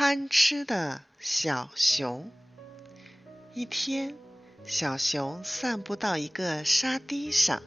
贪吃的小熊。一天，小熊散步到一个沙堤上，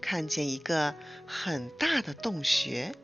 看见一个很大的洞穴，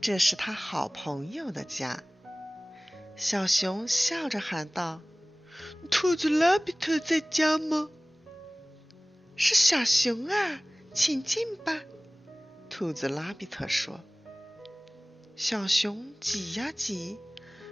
这是他好朋友的家。小熊笑着喊道：“兔子拉比特在家吗？”“是小熊啊，请进吧。”兔子拉比特说。小熊挤呀挤，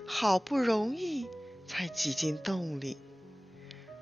好不容易才挤进洞里。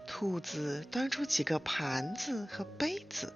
兔子端出几个盘子和杯子，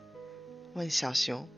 问小熊：“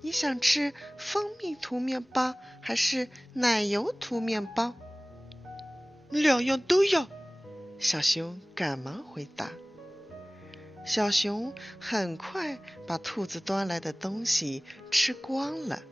你想吃蜂蜜涂面包还是奶油涂面包？”“两样都要。”小熊赶忙回答。小熊很快把兔子端来的东西吃光了。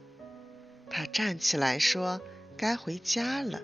他站起来说：“该回家了。”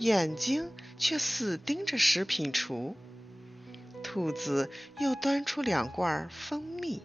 眼睛却死盯着食品橱。兔子又端出两罐蜂蜜。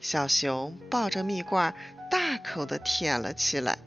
小熊抱着蜜罐，大口的舔了起来。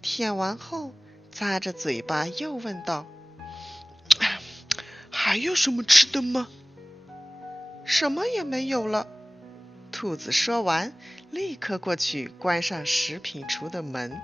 舔完后，咂着嘴巴又问道：“还有什么吃的吗？”“什么也没有了。”兔子说完，立刻过去关上食品橱的门。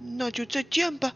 那就再见吧。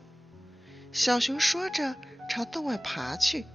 小熊说着，朝洞外爬去。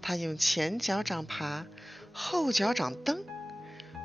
它用前脚掌爬，后脚掌蹬。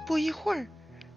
不一会儿，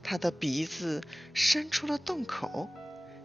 它的鼻子伸出了洞口。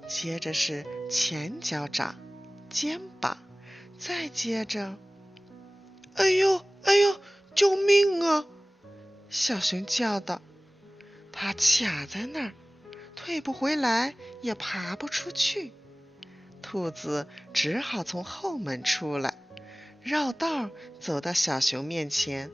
接着是前脚掌、肩膀，再接着……哎呦，哎呦，救命啊！小熊叫道。它卡在那儿，退不回来，也爬不出去。兔子只好从后门出来，绕道走到小熊面前，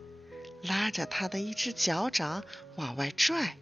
拉着它的一只脚掌往外拽。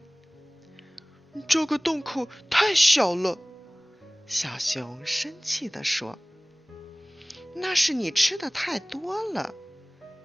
这个洞口太小了，小熊生气地说：“那是你吃的太多了。”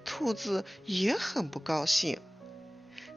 兔子也很不高兴。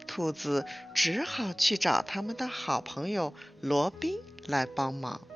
兔子只好去找他们的好朋友罗宾来帮忙，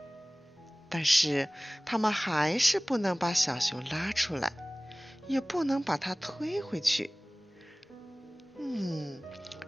但是他们还是不能把小熊拉出来，也不能把它推回去。嗯，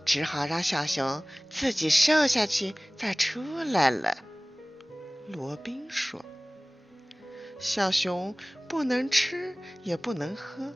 只好让小熊自己瘦下去再出来了。罗宾说：“小熊不能吃也不能喝，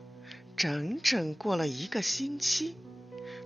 整整过了一个星期。”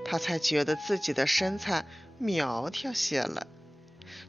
他才觉得自己的身材苗条些了。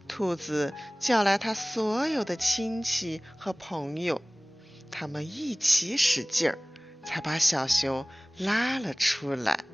兔子叫来他所有的亲戚和朋友，他们一起使劲儿，才把小熊拉了出来。